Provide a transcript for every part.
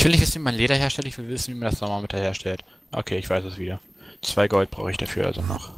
Ich will nicht wissen, wie man Leder herstellt, ich will wissen, wie man das Thermometer herstellt. Okay, ich weiß es wieder. Zwei Gold brauche ich dafür also noch.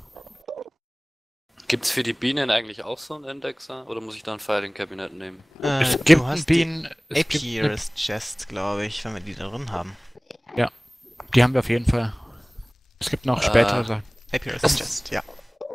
Gibt's für die Bienen eigentlich auch so einen Indexer? Oder muss ich da ein Filing Cabinet nehmen? Äh, es du gibt hast Bienen. die es gibt eine- Apiarist Chest, glaube ich, wenn wir die da drin haben. Die haben wir auf jeden Fall. Es gibt noch Äh, spätere Sachen. Apiarist Was? Chest, ja.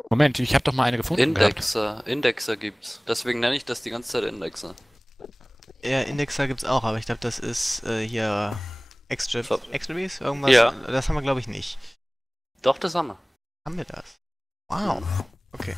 Moment, ich habe doch mal eine gefunden. gehabt. Indexer, Indexer gibt's. Deswegen nenne ich das die ganze Zeit Indexer. Ja, Indexer gibt's auch, aber ich glaube, das ist äh, hier Extra. Extrabase, irgendwas. Ja. Das haben wir, glaube ich, nicht. Doch, das haben wir. Haben wir das? Wow. Okay.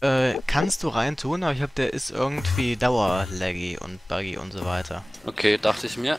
Äh, kannst du reintun, aber ich glaube, der ist irgendwie dauerlaggy und buggy und so weiter. Okay, dachte ich mir.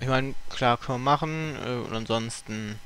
Ich meine, klar können wir machen äh, und ansonsten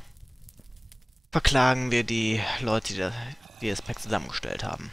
verklagen wir die Leute, die das, die das Pack zusammengestellt haben.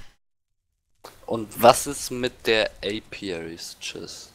Und was ist mit der Apiaries Chest?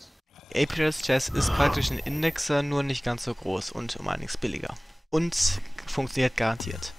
Die Apiarist Chest ist praktisch ein Indexer, nur nicht ganz so groß und um einiges billiger. Und funktioniert garantiert.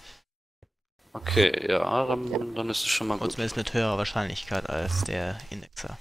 Okay, ja, dann, dann ist es schon mal Und gut. zumindest mit höherer Wahrscheinlichkeit als der Indexer.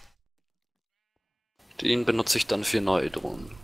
Den benutze ich dann für neue Drohnen.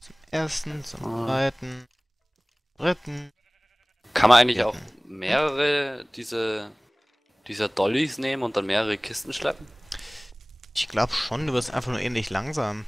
Zum ersten, zum Ah. zweiten, dritten. Kann man eigentlich auch mehrere diese dieser Dollys nehmen und dann mehrere Kisten schleppen? Ich glaube schon, du wirst einfach nur ähnlich langsam.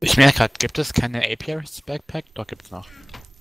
Ich merke gerade, gibt es keine Apiarist Backpack? Doch, gibt's noch.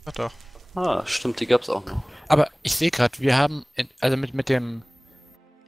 Doch, doch. Ah, stimmt, die gab's auch noch. Aber ich sehe gerade, wir haben, in, also mit, mit dem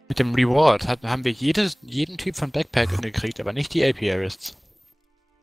mit dem Reward hat, haben wir jedes, jeden Typ von Backpack gekriegt, aber nicht die Apiarists.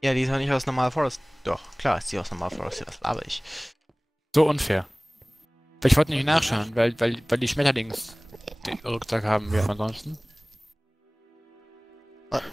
Ja, die ist ja nicht aus Normal Forest. Doch, klar ist die aus Normal Forest, ja, das laber ich. So unfair. Weil Ich wollte nicht nachschauen, weil, weil, weil die Schmetterlings den Rucksack haben wir ansonsten.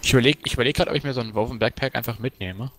Ich überlege ich überleg gerade, ob ich mir so einen Woven Backpack einfach mitnehme.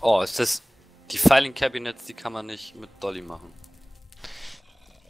Oh, ist das die Filing Cabinets, die kann man nicht mit Dolly machen.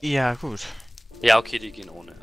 Ja, gut. Ja, okay, die gehen ohne.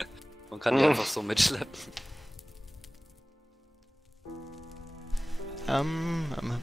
man kann die einfach so mitschleppen. Ähm, ähm.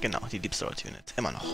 Genau, die Deep Storage Unit. Immer noch.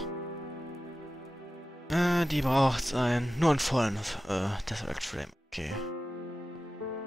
Äh, die braucht ein, nur einen vollen, äh, Desert Frame. Okay.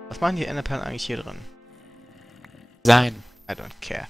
Was machen die Enderperlen eigentlich hier drin? Sein. I don't care.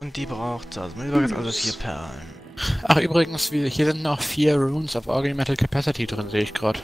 Und die braucht, also ist also vier Perlen. Ach übrigens, wir, hier sind noch vier Runes of Augmented Capacity drin, sehe ich gerade.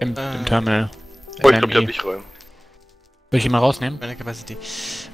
Im, Äh. Im Terminal. Oh, ich glaube, die hab ich rein. Soll ich ihn mal rausnehmen? Meine Capacity.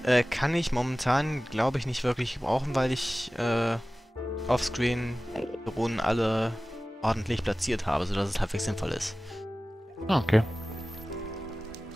Äh, kann ich momentan, glaube ich, nicht wirklich brauchen, weil ich, äh, offscreen die Drohnen alle ordentlich platziert habe, sodass es halbwegs sinnvoll ist. Ah, okay.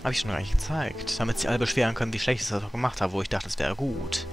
Habe ich schon gar nicht gezeigt, damit sie alle beschweren können, wie schlecht ich das doch gemacht habe, wo ich dachte, es wäre gut.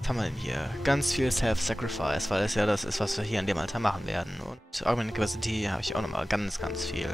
Was haben wir denn hier? Ganz viel Self-Sacrifice, weil es ja das ist, was wir hier an dem Alter machen werden. Und Augmented Capacity habe ich auch nochmal ganz, ganz viel.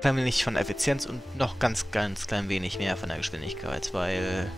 Klein wenig von Effizienz und noch ganz, ganz klein wenig mehr von der Geschwindigkeit, weil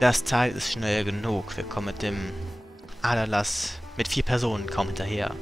das Teil ist schnell genug. Wir kommen mit dem Aderlass mit vier Personen kaum hinterher.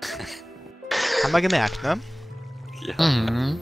Haben wir gemerkt, ne? Ja. Mhm.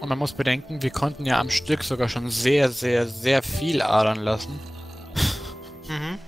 Und man muss bedenken, wir konnten ja am Stück sogar schon sehr, sehr, sehr viel adern lassen, Mhm.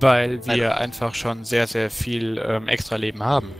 weil wir einfach schon sehr, sehr viel ähm, extra Leben haben.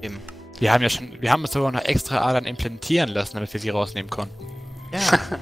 Eben. Wir haben ja schon, wir haben uns sogar noch extra Adern implantieren lassen, damit wir sie rausnehmen konnten. Ja.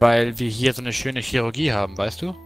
Weil wir hier so eine schöne Chirurgie haben, weißt du?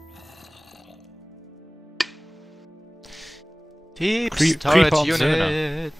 Deep Cre- und Unit.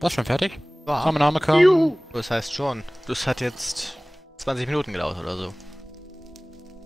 Was schon fertig? Wow. Name, Name kam. Juhu. Das heißt schon. Das hat jetzt 20 Minuten gedauert oder so.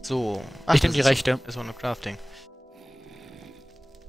So. Ach, Ich nehme die rechte. Ist ohne Crafting.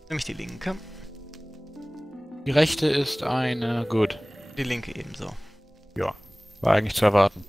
Nehme ich die linke. Die rechte ist eine. Gut. Die linke ebenso. War eigentlich zu erwarten.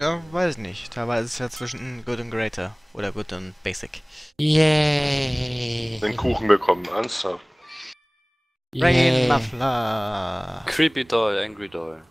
Ja, weiß nicht. Teilweise ist es ja zwischen Good und Greater. Oder Good und Basic. Yay! Den Kuchen bekommen, ernsthaft. Rain Muffler. Creepy Doll, Angry Doll.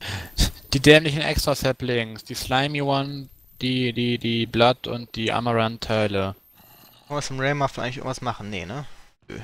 Die dämlichen Extra-Saplings, die Slimy One, die, die, die Blood und die Amaranth-Teile. Kann man aus dem Rain Muffler eigentlich irgendwas machen? Nee, ne? Nö.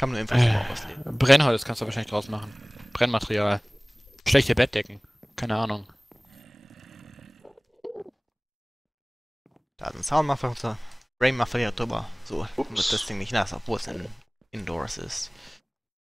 Kann man Infrastruktur Äh. auslegen. Brennholz kannst du wahrscheinlich draus machen. Brennmaterial. Schlechte Bettdecken. Keine Ahnung. Da ist ein Soundmuffler. Rainmuffler hier drüber. So, Ups. damit das Ding nicht nass, obwohl es in Indoors ist.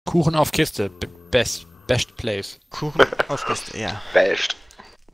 Kuchen auf Kiste. B best. Best place. Kuchen auf Kiste, ja. Bashed.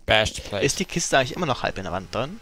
Best place. Ist die Kiste eigentlich immer noch halb in der Wand drin?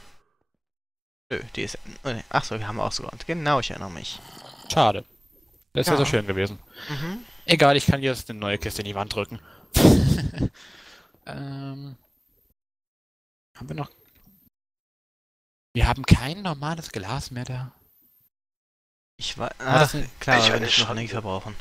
Nö, die ist. Oh. Achso, wir haben ausgeräumt. Genau, ich erinnere mich. Schade. Das wäre Ja. so schön gewesen. Mhm. Egal, ich kann jetzt eine neue Kiste in die Wand drücken. ähm, haben wir noch... Wir haben kein normales Glas mehr da. Ich war. Ach, das ein- klar, ich noch Schande. nicht verbrauchen.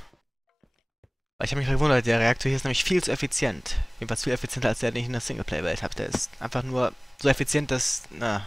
Weil ich habe mich gewundert, der Reaktor hier ist nämlich viel zu effizient. Jedenfalls viel effizienter als der, den ich in der Singleplay-Welt habe. Der ist einfach nur so effizient, dass. Na.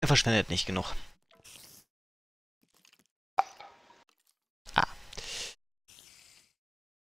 Er verschwendet nicht genug.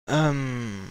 Ähm.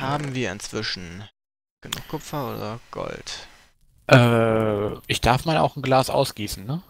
Haben wir inzwischen genug Kupfer oder Gold? Äh, ich darf mal auch ein Glas ausgießen, ne?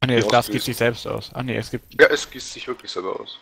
Ah ne, das Glas gießt sich selbst aus. Ah ne, es gibt Ja, es gießt sich wirklich sogar aus.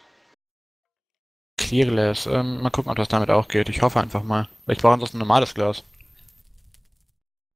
Clearglass. Ähm, mal gucken, ob das damit auch geht. Ich hoffe einfach mal. Ich brauche ansonsten ein normales Glas.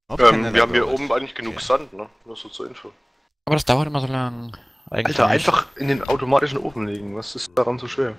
Ähm, wir haben hier oben eigentlich genug Okay. Sand, ne? Nur so zur Info. Aber das dauert immer so lang. Eigentlich Alter, nicht. einfach in den automatischen Ofen legen. Was ist daran so schwer?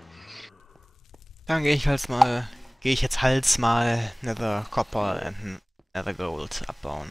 Dann gehe ich halt mal, gehe ich jetzt halt mal Nether Copper und Nether Gold abbauen.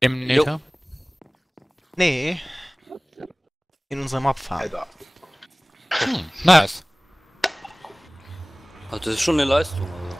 Im Jo. Nether? Nee. In unserer Mobfarm. Alter. Hm, nice. Also das ist schon eine Leistung, also.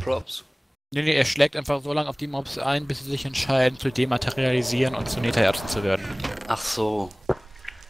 Props. Nee, nee, er schlägt einfach so lange auf die Mobs ein, bis sie sich entscheiden, zu dematerialisieren und zu Nethererzen zu werden. Ach so.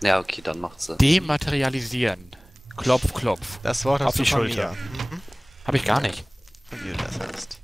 Ja, okay, dann macht's Sinn. Dematerialisieren. Klopf, klopf. Das Wort hast Auf du die von Schulter. mir. Mhm. Hab ich gar nicht. Wie du das hast.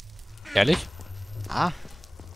Ehrlich? Ah,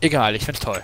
Egal, ich find's toll.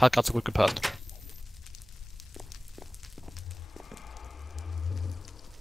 Hat grad so gut gepasst.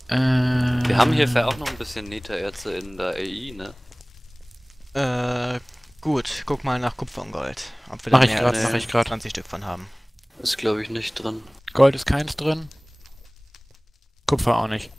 Äh, Wir haben hierfür auch noch ein bisschen Nethererze in der AI, ne? äh, gut. Guck mal nach Kupfer und Gold. Ob wir Mach da ich mehr grad, mach ich grad. 20 Stück von haben. Ist glaube ich nicht drin. Gold ist keins drin. Kupfer auch nicht.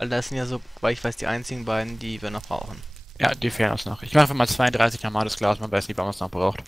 Weil das sind ja so, weil ich weiß, die einzigen beiden, die wir noch brauchen. Ja, die fehlen uns noch. Ich mache einfach mal 32 normales Glas, man weiß nicht, wann man es noch braucht.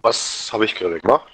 Was habe ich gerade gemacht?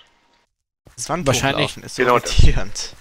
Das Wand Wahrscheinlich- ist so genau das. irritierend.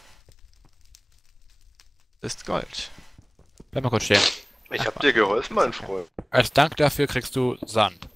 Das ist Gold. Bleib mal kurz stehen. Ich habe dir geholfen, mein Freund. Als Dank dafür kriegst du Sand.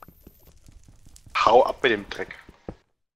Hau ab mit dem Dreck.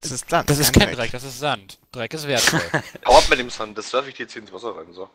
Das ist Sand. Das ist kein Dreck, das ist Sand. Dreck ist wertvoll. Hau ab mit dem Sand. Das werfe ich dir jetzt hier ins Wasser rein, so.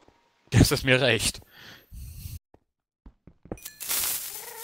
das ist mir recht.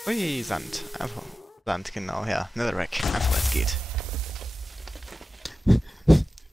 Ui, Sand. Einfach. Sand, genau, ja. Netherrack. Einfach es geht.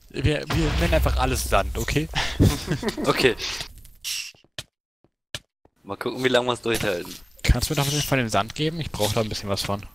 Wir, wir nennen einfach alles Sand, okay? Okay. Mal gucken, wie lange wir es durchhalten. Kannst du mir noch ein bisschen von dem Sand geben? Ich brauche da ein bisschen was von.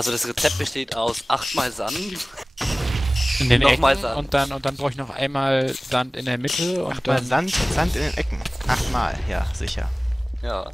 Also das Rezept besteht aus 8 mal Sand. In den Nochmal Ecken Sand. und dann und dann brauche ich noch einmal Sand in der Mitte und Achtmal dann Sand, Sand in den Ecken. Achtmal, ja, sicher. Ja.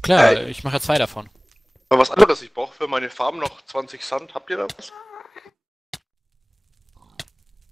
klar, Äh, ich mache ja zwei davon. Aber was anderes, ich brauche für meine Farm noch 20 Sand. Habt ihr da was?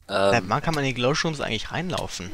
Ähm, wann kann man in die Glowshrooms eigentlich reinlaufen?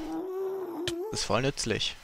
Das ist voll nützlich.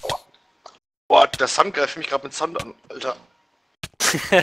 Boah, der Sand greift mich gerade mit Sand an, Alter.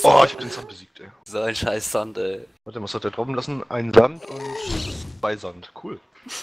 Boah, ich hab den Sand besiegt, ey. so ein scheiß Sand, ey. Warte, was hat der droppen lassen? Ein Sand und zwei Sand. Cool.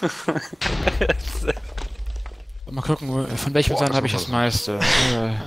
Mal gucken, von welchem Boah, Sand habe ich das meiste? Äh,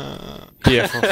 Äh, hier, von,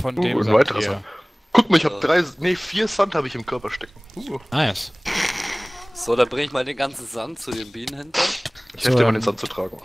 von Uh, dem ein Sand weiterer hier. Sand. Guck mal, ich habe drei, nee, vier Sand habe ich im Körper stecken. Uh, Nice. So, dann bringe ich mal den ganzen Sand zu den Bienen hinter. ich So, helfe dir mal den Sand zu tragen.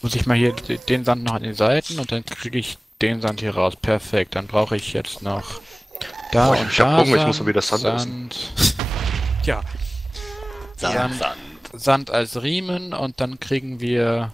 Muss ich mal hier den Sand noch an den Seiten und dann kriege ich den Sand hier raus. Perfekt. Dann brauche ich jetzt noch da Boah, ich- und ich hab da Hunger, ich muss mal wieder Sand Sand. Ja, Sand, Sand. Sand. Sand als Riemen und dann kriegen wir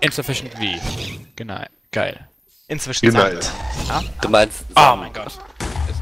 Insufficient V. Genau, geil. inzwischen Genau. Sand. Ja? Du meinst Oh Sand. mein Gott.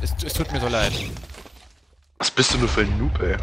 Es, es, es tut mir so leid. Was bist du nur für ein Noob, ey?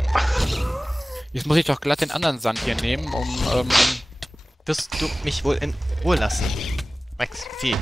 Jetzt muss ich doch glatt den anderen Sand hier nehmen, um ähm, Wirst du mich wohl in Ruhe lassen? Rex, Vieh.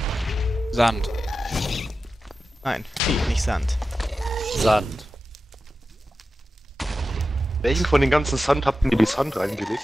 Sand. Nein, Vieh, nicht Sand. Sand. Welchen von den ganzen Sand habt ihr in die Sand reingelegt?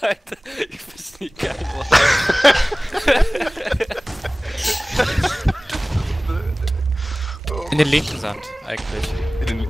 Alter, ich weiß nicht geil, was. In den linken Sand, eigentlich. In den,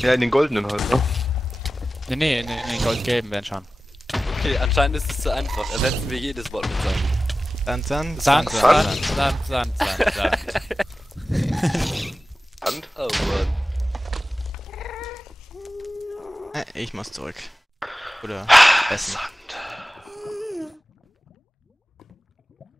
ja, in den goldenen halt, ne? Nee, nee, in den, in den goldgelben werden schon. Okay, anscheinend ist es zu einfach. Ersetzen wir jedes Wort mit Sand. Sand, Sand, Sand, Sand, Sand, Sand, Sand, Sand. Sand? Oh Mann. Äh, ich muss zurück. Oder ah, essen. Sand.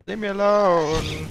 Leave me alone.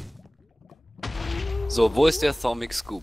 So, wo ist der Thormic Scoop?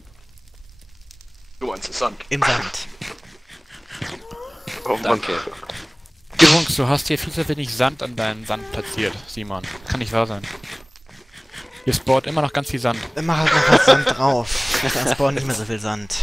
Du meinst Sand. Im Sand. oh Mann. Danke. Jungs, du hast hier viel zu wenig Sand an deinen Sand platziert, Simon. Kann nicht wahr sein. Hier spawnt immer noch ganz viel Sand. Mach halt noch was Sand drauf. Dann spawnt nicht mehr so viel Sand.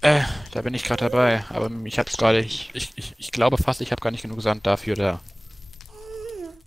Äh, da bin ich gerade dabei. Aber ich hab's gerade. Ich, ich, ich, ich glaube fast, ich habe gar nicht genug Sand dafür da.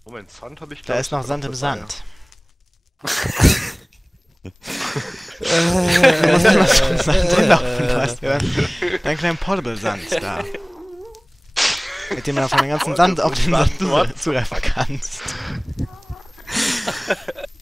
Moment, Sand habe ich Da ist noch Sand im. Sand. Du musst immer so Sand drin laufen, du hast ja einen kleinen Portable Sand da. Mit dem man von den ganzen Sand auf den Sand zu- zugreifen kannst.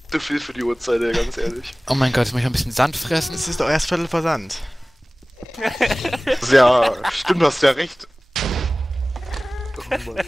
Zu viel für die Uhrzeit, ey, ganz ehrlich. Oh mein Gott, jetzt muss ich noch ein bisschen Sand fressen. Es ist doch erst Viertel vor Sand. Ja, stimmt, du hast ja recht. Oh Mann.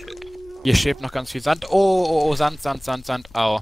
Hier schwebt noch ganz viel Sand. Oh, oh, oh, Sand, Sand, Sand, Sand. Au.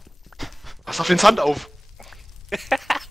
Pass auf den Sand auf!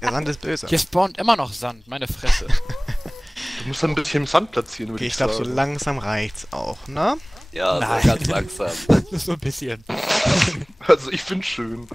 Der Sand ist böse. Hier spawnt immer noch Sand, meine Fresse. Du musst dann ein bisschen Sand platzieren, würde Okay, ich glaube, so langsam reicht's auch, ne? Ja, Nein. so ganz langsam. Nur so ein bisschen. Also, ich find's schön.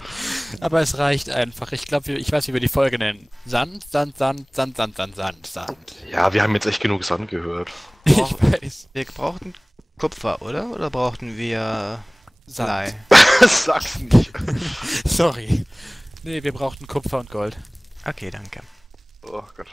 Aber es reicht einfach. Ich glaube, ich weiß, wie wir die Folge nennen. Sand, Sand, Sand, Sand, Sand, Sand, Sand, Sand. Ja, wir haben jetzt echt genug Sand gehört. Ich weiß. Wir brauchten Kupfer, oder? Oder brauchten wir Sand. Sag's nicht. Sorry. Nee, wir brauchten Kupfer und Gold. Okay, danke. Oh Gott.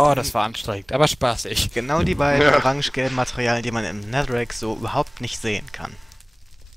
Oh, das war anstrengend, aber spaßig. Genau die beiden Ja. orange-gelben Materialien, die man im Netherrack so überhaupt nicht sehen kann.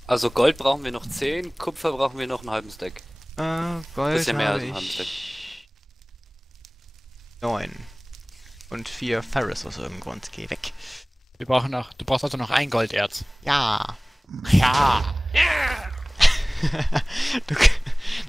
Also Gold brauchen wir noch 10, Kupfer brauchen wir noch einen halben Stack. Äh, Gold Bisschen mehr als ein Handstück. ich... Neun. Und vier Ferris aus irgendeinem Grund. Geh weg. Wir brauchen noch, du brauchst also noch ein Golderz. Ja. Ja. Du,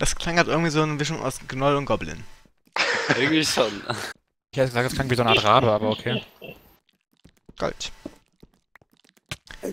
das klang halt irgendwie so eine Mischung aus Gnoll und Goblin. Irgendwie schon. Ich hätte gesagt, es klang wie so eine Art Rabe, aber okay. Gold.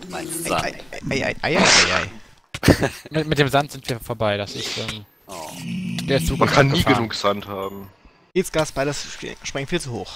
Mein Ei, Sand. ei, ei, ei, ei, ei, ei. Mit, mit dem Sand sind wir vorbei. Das ist, ähm, Oh. der Zug Man ist kann nie genug Sand haben. Hitzgas, beides sprengt viel zu hoch.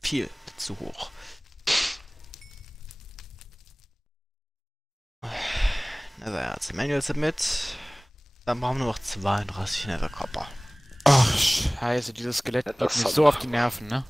Viel zu hoch. Nethererz. Manual Submit. Dann brauchen wir nur noch 32 Nether Copper. Ach, scheiße, dieses Skelett geht mir hat- so auf die Nerven, ne?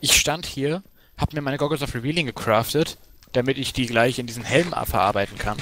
Ich stand hier, hab mir meine Goggles of Revealing gecraftet, damit ich die gleich in diesen Helm verarbeiten kann.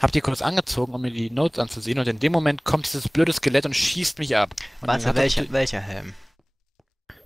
Hab die kurz angezogen, um mir die Notes anzusehen, und in dem Moment kommt dieses blöde Skelett und schießt mich ab. Und dann Warte, welcher, er- welcher Helm?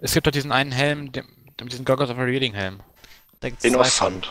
Es gibt doch diesen einen Helm, dem, diesen Goggles of Revealing Helm. Den aus. Sand.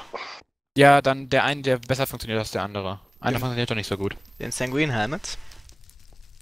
Ja, dann der eine, der besser funktioniert als der andere. Einer funktioniert doch nicht so gut. Den Sanguine Helmet.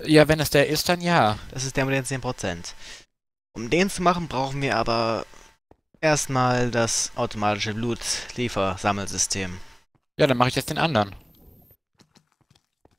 Ja, wenn es der ist, dann ja. Das ist der mit den 10%. Um den zu machen, brauchen wir aber erstmal das automatische Blutliefersammelsystem. Ja, dann mache ich jetzt den anderen.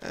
Äh,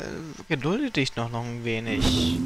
gedulde dich noch, noch ein wenig.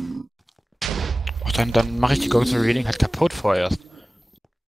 Ach, dann, dann mache ich die of Revealing halt kaputt vorerst.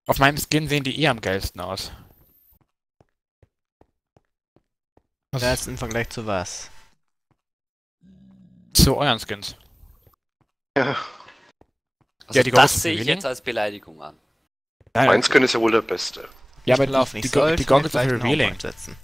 Auf meinem Skin sehen die eh am geilsten aus. Was Das im Vergleich zu was? Zu euren Skins. Ja, Also Ja, die das sehe ich jetzt als Beleidigung an. Nein, mein Skin ist ja wohl der beste. ja, aber Lauf die, nicht die, Go- die Goggles of Revealing. Homepoint setzen.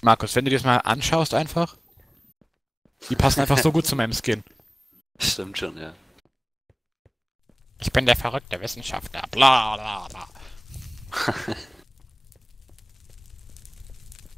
Markus, wenn du dir das mal anschaust einfach, die passen einfach so gut zu meinem Skin. Stimmt schon, ja. Ich bin der verrückte Wissenschaftler. Bla bla bla.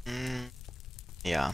Mm, Ja.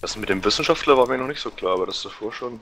Das mit dem Wissenschaftler war mir noch nicht so klar, aber das davor schon.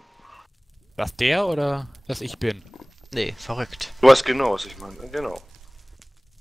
Das der oder dass ich bin? Nee, verrückt. Du weißt genau, was ich meine. Genau.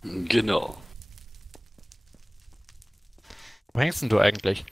Genau. Wo hängst denn du eigentlich?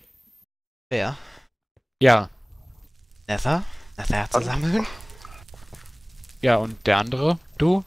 Wer? Ja, Nether? Das Herz sammeln? Ja, und der andere? Du?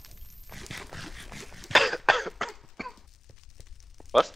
Was?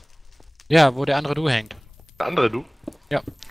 Ja, wo der andere du hängt. Der andere, du?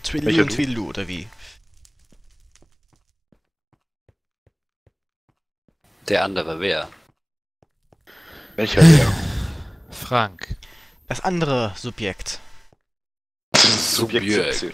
Twiddly Welcher und du? Twiddlu, oder wie? Der andere wer? Welcher der? Frank. Das andere Subjekt. Subjekt 17.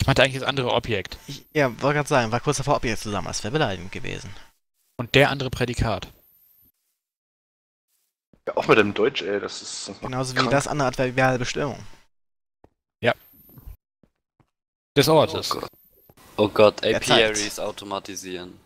Ich meinte eigentlich das andere Objekt. Ich, ja, wollte gerade sagen, war kurz davor Objekt zusammen, das wäre beleidigend gewesen. Und der andere Prädikat. Ja, auch mit dem Deutsch, ey, das ist. Genauso wie krank. das andere adverbiale Bestimmung. Des Oh Ortes. Gott. Oh Gott, Der Zeit. Apiaries automatisieren.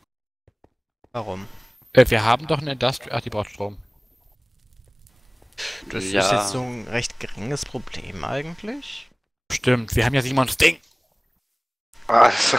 Warum? Äh, wir haben doch eine Industrie... Ach, die braucht Strom. Das ist Ja. jetzt so ein recht geringes Problem eigentlich. Stimmt, wir haben ja Simons Ding. Das-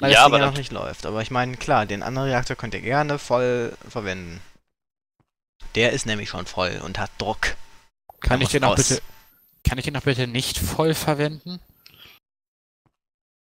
Weil Ja, das aber Ding ja das- noch nicht läuft. Aber ich meine, klar, den anderen Reaktor könnt ihr gerne voll verwenden. Der ist nämlich schon voll und hat Druck. Kann ich den raus. bitte... Kann ich den noch bitte nicht voll verwenden?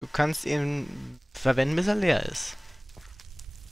Du kannst ihn verwenden, bis er leer ist.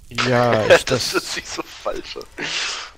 Ja, das das... ist nicht so falsch.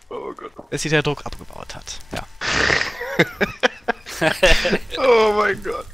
Oh Gott. Bis sich der Druck abgebaut hat. Ja. Oh mein Gott.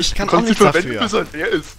Ich kann Du auch kannst ihn nichts verwenden, dafür. bis er leer ist.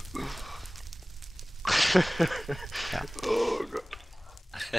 Ja. Oh Gott.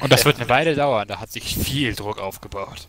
Und das wird eine Weile dauern, da hat sich viel Druck aufgebaut.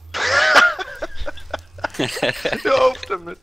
Hör auf damit.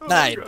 Oh Nein.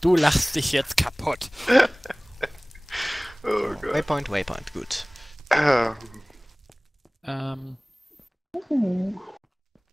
Du lachst dich jetzt kaputt. Oh Gott. Waypoint, Waypoint, gut. Ähm, Ähm,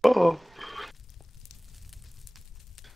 Oh.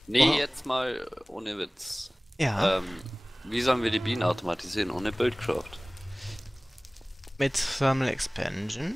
Nee, Aha. jetzt mal ohne Witz. Ja, Ähm, wie sollen wir die Bienen automatisieren ohne Buildcraft? mit Thermal Expansion.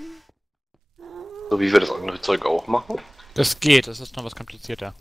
So wie wir das andere Zeug auch machen. das geht, das ist noch was komplizierter.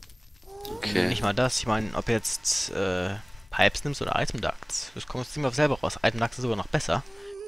Okay. Nicht mal das, ich meine, ob jetzt äh, Pipes nimmst oder Item Ducts. Das kommt ziemlich auf selber raus. Item Ducts ist sogar noch besser.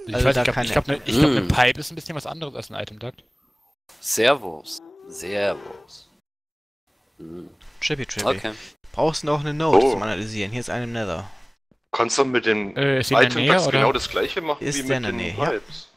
Ich Also weiß, ich glaube, keine- ich glaub, ne, ich glaub, ne Mm. Pipe ist ein bisschen was anderes als ein Item Duct. Servus. Servus. Hm. Trippy Trippy. Okay. Brauchst du noch eine Node Oh. zum Analysieren. Hier ist eine im Nether. Kannst du mit den Äh, Item Nähe Ducts oder? genau das gleiche machen Ist wie der mit in der den Nähe, ja. Pipes?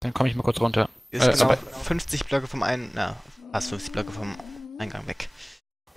Dann komme ich mal kurz runter. Ist Äh, genau aber- 50 Blöcke vom einen, na, fast 50 Blöcke vom Eingang weg.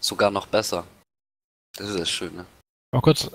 Sogar noch besser. Das ist das Schöne. Mal kurz.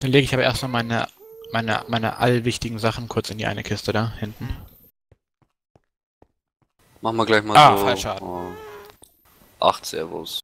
Dann lege ich aber erstmal meine, meine, meine allwichtigen Sachen kurz in die eine Kiste da hinten. Machen wir gleich mal Ah, so. Fallschaden. Oh, acht Servus.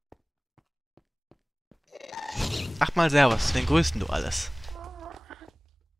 Ach mal Servus, den größten du alles.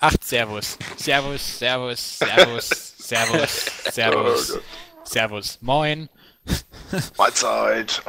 Acht Servus. Servus, Servus, Servus, Servus, Servus, Oh Gott. Servus. Moin. Mahlzeit.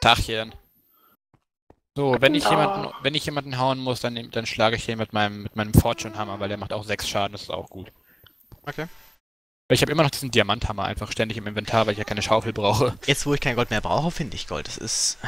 Tachchen. So, wenn ich jemanden, wenn ich jemanden hauen muss, dann, dann schlage ich ihn mit meinem, mit meinem Fortune Hammer, weil der macht auch sechs Schaden, das ist auch gut. Okay. Weil Ich habe immer noch diesen Diamanthammer einfach ständig im Inventar, weil ich ja keine Schaufel brauche. Jetzt, wo ich kein Gold mehr brauche, finde ich Gold. Das ist.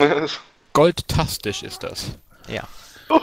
Goldtastisch ist das. Ja.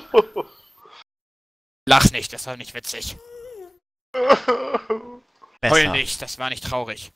Lach nicht, das war nicht witzig. Heul Besser. nicht, das war nicht traurig.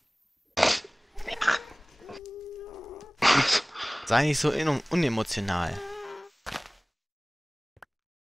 Sei nicht so in unemotional.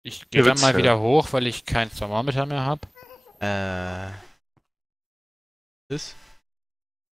Ich gehe dann mal wieder hoch, weil ich kein Thermometer mehr habe. Äh. Ist?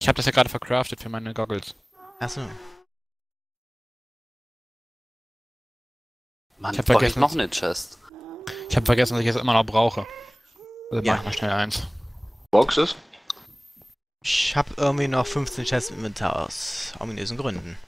Ich habe das ja gerade vercraftet für meine Goggles. Achso. Mann, Ich hab brauch vergessen, noch eine Chest. Ich habe vergessen, dass ich das immer noch brauche. Also Ja. mach ich mal schnell eins. Boxes? Ich habe irgendwie noch 15 Chests im Inventar aus ominösen Gründen.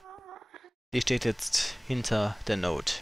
Die steht jetzt hinter der Note.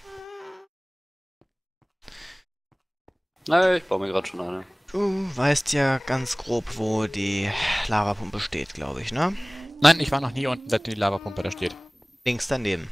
Nein, ich baue mir gerade schon eine. Du weißt ja ganz grob, wo die Lavapumpe steht, glaube ich, ne? Nein, ich war noch nie unten, seitdem die Lavapumpe da steht. Links daneben.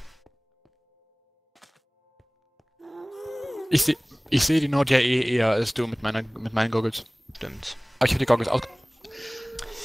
Ich sehe ich seh die Note ja eh eher als du mit, meiner, mit meinen Goggles. Stimmt. Aber ich habe die Goggles aus...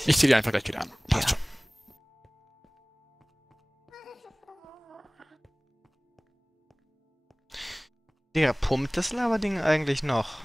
Ich zieh die einfach gleich wieder an. Passt Ja. schon. Der pumpt das Lavading eigentlich noch.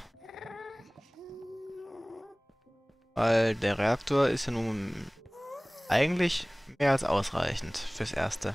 Weil der Reaktor ist ja nun eigentlich mehr als ausreichend fürs Erste.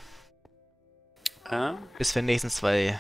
Okay. Bis wir nächsten zwei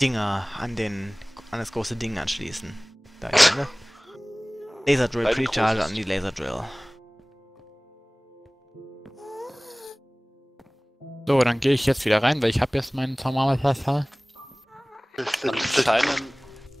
Dinger an den an das große Ding anschließen. Da hier, ne? Laser Drill Precharge an die Laser Drill. So, dann gehe ich jetzt wieder rein, weil ich habe jetzt meinen Thermalplasma. Anscheinend,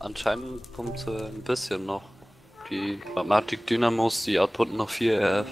anscheinend pumpt sie ein bisschen noch. Die Magmatic Dynamos, die outputten noch 4 RF.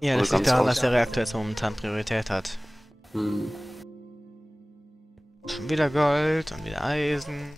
Ja, Oder das liegt daran, dass der Reaktor jetzt momentan Priorität hat. Hm. Schon wieder Gold und wieder Eisen.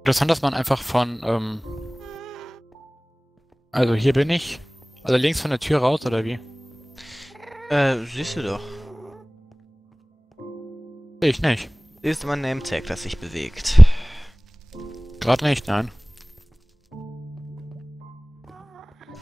Interessant, dass man einfach von, ähm, also hier bin ich. Also links von der Tür raus, oder wie? Äh, siehst du doch. Ich nicht. Siehst du mein Nametag, das sich bewegt. Gerade nicht, nein.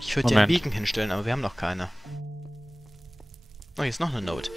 Ich würde dir einen Moment. Beacon hinstellen, aber wir haben noch keine. Oh, hier ist noch eine Note.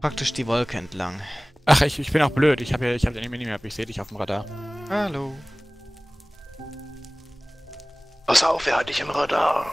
Praktisch die Wolke entlang. Ach, ich, ich bin auch blöd. Ich habe ja, ich habe den Mini-Map. Ich sehe dich auf dem Radar. Hallo. Pass auf, wer hat dich im Radar?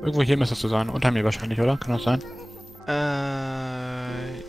Irgendwo hier müsstest du sein. Unter mir wahrscheinlich, oder? Kann das sein? Äh,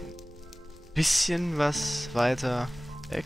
bisschen was weiter weg.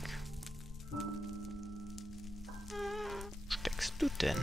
Denn?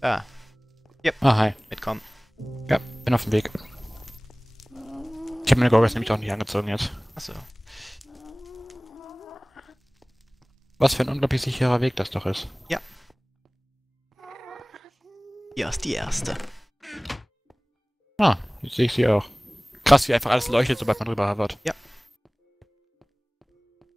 Ah, Ah, hi. mitkommen. Ja, bin auf dem Weg. Ich habe meine Goggles nämlich auch nicht angezogen jetzt. Achso. Was für ein unglaublich sicherer Weg das doch ist. Hier ist die erste. Ah, jetzt sehe ich sie auch. Krass, wie einfach alles leuchtet, sobald man drüber hovert. Ja.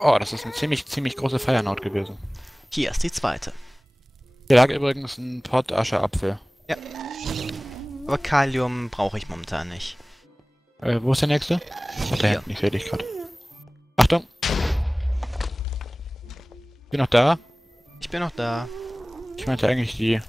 Oh, das ist eine ziemlich, ziemlich große Note gewesen. Hier ist die zweite. Hier lag übrigens ein Pot Asche-Apfel. Aber Kalium brauche ich momentan nicht. Äh, wo ist der nächste? Ach, da hinten, ich sehe dich gerade. Achtung! Bin noch da? Ich bin noch da. Ich meinte eigentlich die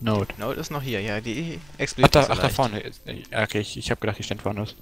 Note. Note ist noch hier. Ja, die Ach, explodiert da, nicht so ach, da vorne. ist- ja, Okay, ich, ich habe gedacht, die stand woanders.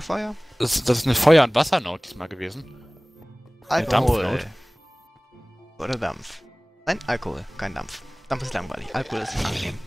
Feuer? Das, das ist eine Feuer- und Wassernote diesmal gewesen. Alkohol. Dampfnote. Oder Dampf. Nein, Alkohol, kein Dampf. Dampf ist langweilig. Alkohol ist angenehm.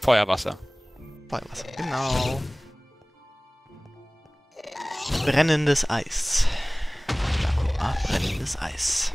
Feuerwasser. Feuerwasser. Genau. Brennendes Eis. Sakura, brennendes Eis.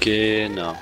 Genau.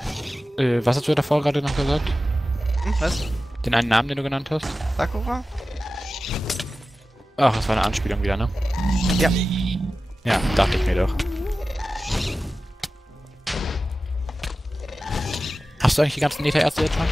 Äh, was hast du davor gerade noch gesagt? Hm, was? Den einen Namen, den du genannt hast? Sakura? Ach, das war eine Anspielung wieder, ne? Ja. Ja, dachte ich mir doch. Hast du eigentlich die ganzen Neta-Ärzte jetzt schon?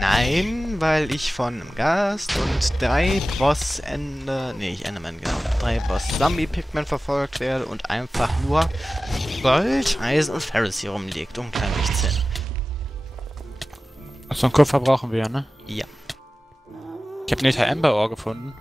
Nein, weil ich von einem Gast und drei Boss-Ende, nee, ich Enderman, genau, drei Boss-Zombie-Pigmen verfolgt werde und einfach nur Gold, Eisen und Ferris hier rumliegt und kein nichts hin. So einen Kupfer brauchen wir ja, ne? Ja. Ich habe Neta Ember Ore gefunden.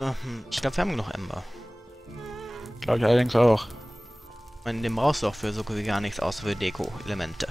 Ähm, Ich glaube, wir haben genug Ember. Glaube ich allerdings auch. Ich meine, den brauchst du auch für so gar nichts außer für Deko-Elemente.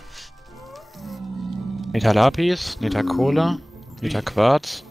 Neta Lapis, Neta Cola, Neta Quarz,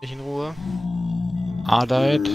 Ich in Ruhe. Ardite,